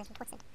As Pixel.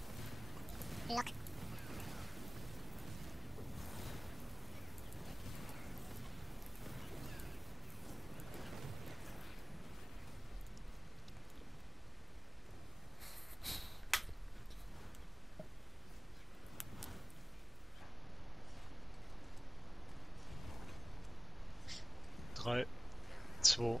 2,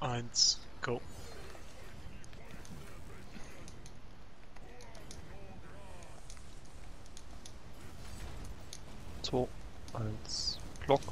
1, go. Zwei, eins, Block.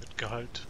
Mit Gehalt.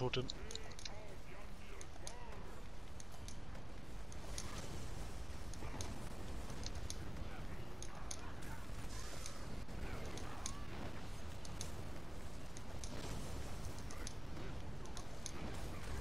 Blitztotem.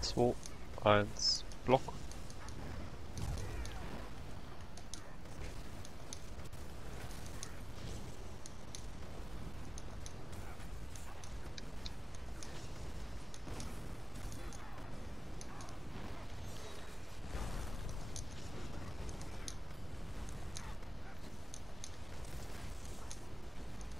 Zwei, eins, Block.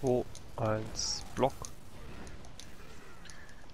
2, 1, Block.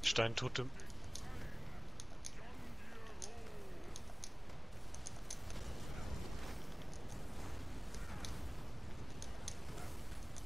Steintotem.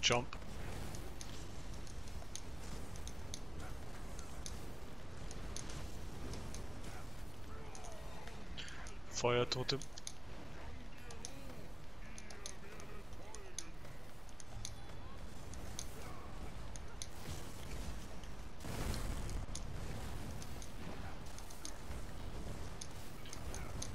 Jump. Feuertotem.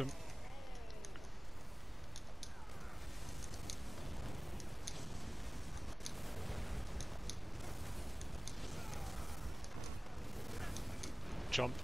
Blitztotem. Jump.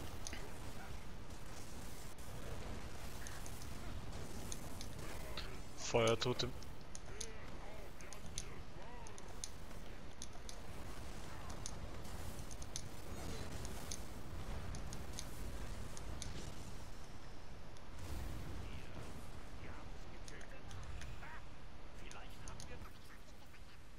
Feuertotem.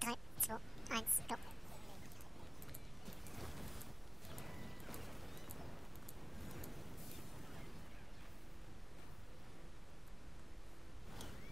drei, zwei, eins, go.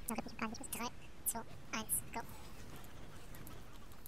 Noch Rhythmus kann bis drei, zwei, eins, go.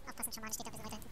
Aufpassen, Schamane steht da ein bisschen weiter hinten.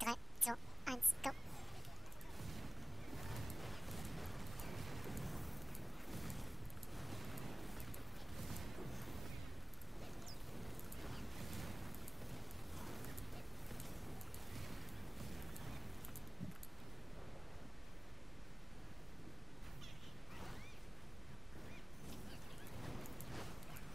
Drei, zwei, eins, go.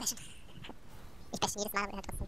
Bashen. Ich bashe jedes Mal, aber dann trotzdem.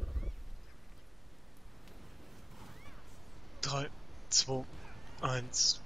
3, 2, 1,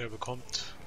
Schwer bekommt.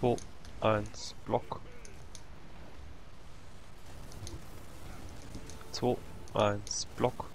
Zwei, eins, Block. Zwei, eins, Block.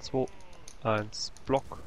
Zwei, eins, Block.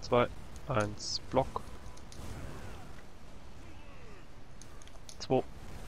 Zwei, eins, Block. Zwei,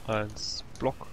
eins, Block.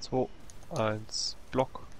Zwei, eins, Block.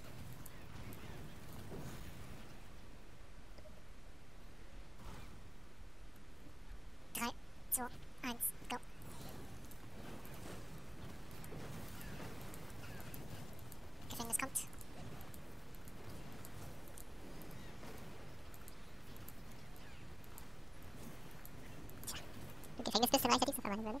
あ、何だね。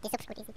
Здесь обшку резать.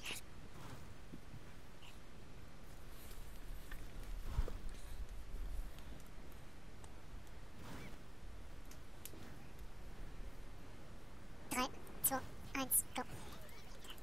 Drei, zwei, eins, go.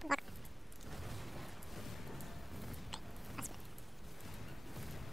Block.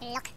Lock.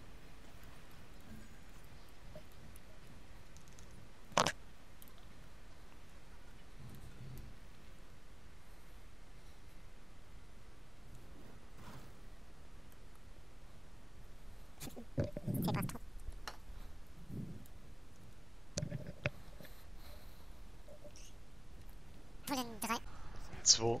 2,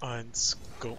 1, go.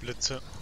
Blitze.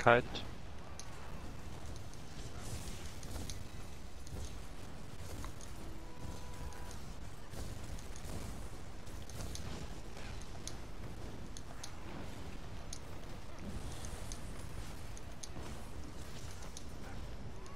Möglichkeit.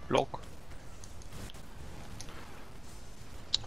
Block.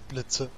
Blitze.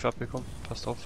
Cleave abbekommen, passt auf.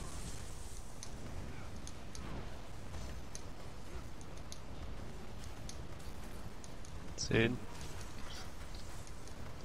Zehn,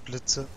Blitze,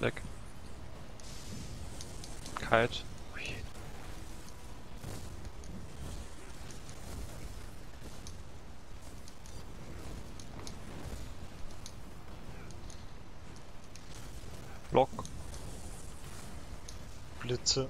weg. Kite. Block, Blitze,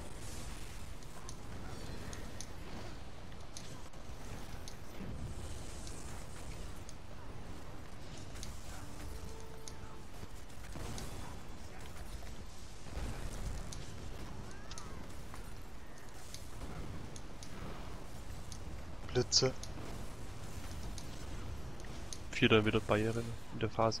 Vierter wieder Barriere in der Phase.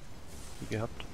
Gehabt.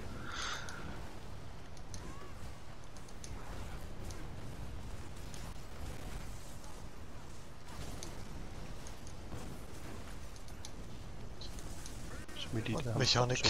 Da. Mechanik,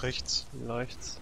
rechts, Rechts.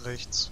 rechts,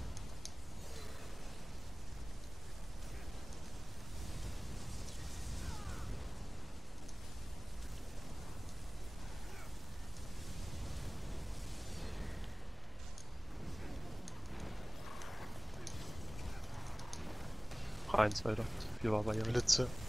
Eins weiter. Vier war Barriere. Blitze, Blitze,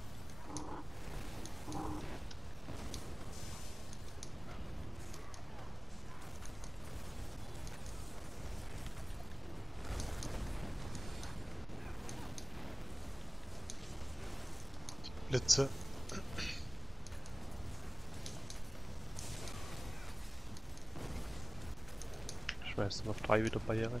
Schmeißt auf drei wieder Barriere.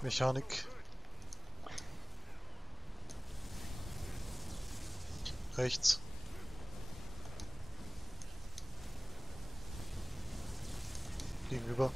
Mechanik, rechts, gegenüber,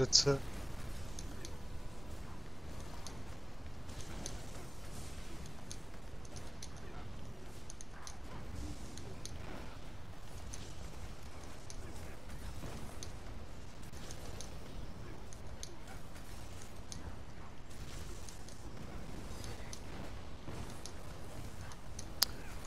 Blitze,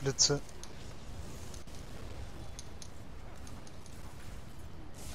Blitze,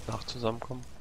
Nach zusammenkommen.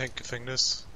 Tankgefängnis,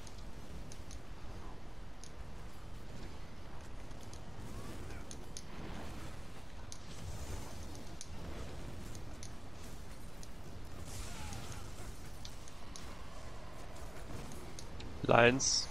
Lines,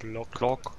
Block, Block,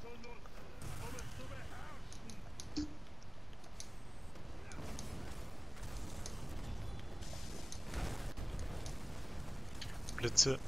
Blitze.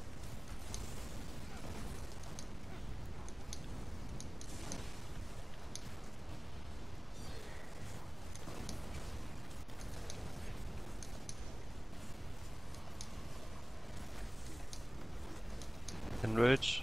Enrage.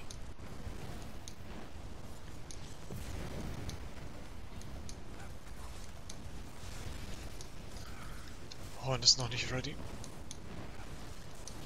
Horn ist noch nicht ready.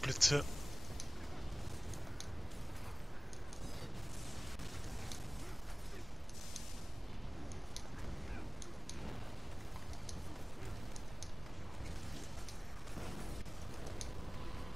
Blitze.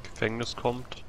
Gefängnis kommt.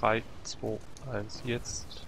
3, 2, 1, jetzt.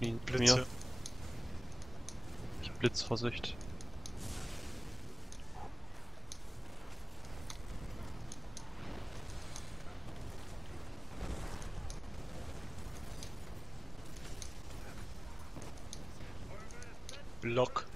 Blitze. Mir. Ich Blitzvorsicht. Block.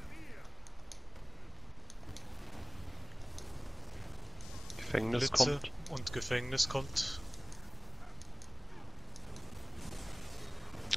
Gefängnis Blitze. kommt. Und Gefängnis kommt.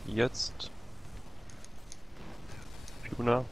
Jetzt. Puna.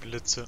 Blitze.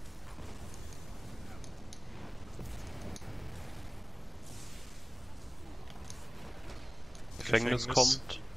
Gefängnis, Gefängnis. kommt.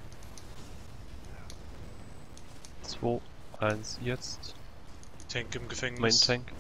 2, 1, jetzt. Tank im Main Gefängnis. Tank.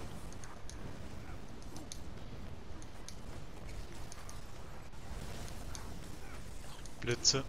Blitze.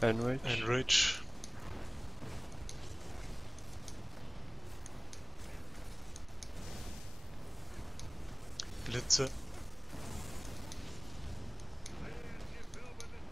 Enrage. Enrage. Blitze.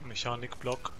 Mechanikblock.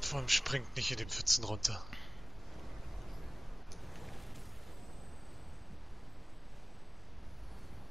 Vor allem springt nicht in den Pfützen runter.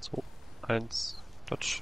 So, 1, Dodge.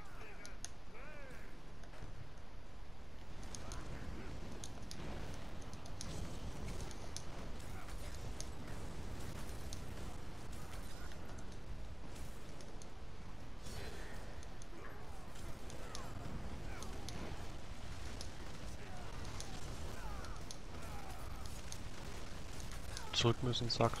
Zurück müssen, sagt.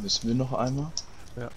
Müssen wir noch einmal? Ja.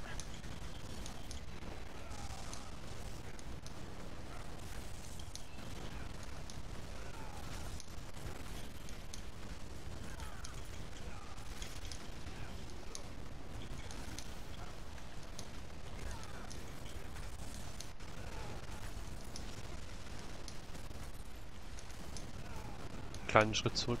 Kleinen Schritt zurück.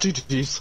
GG's.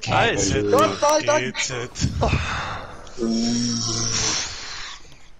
Alter! Gott sei Dank! GZ.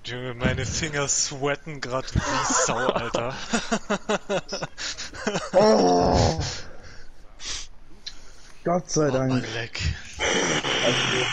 Junge, meine Finger sweaten grad wie Sau, Alter. Oh. Gott sei Oh, Dank. mein Leck. Also,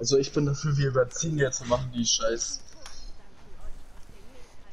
also ich bin dafür, wir überziehen jetzt und machen die Scheiß.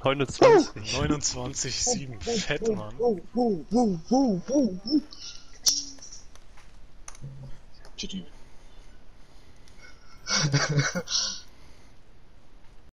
29. 29,7. Fett, Mann. Oh, oh, oh, oh, oh, oh. GG.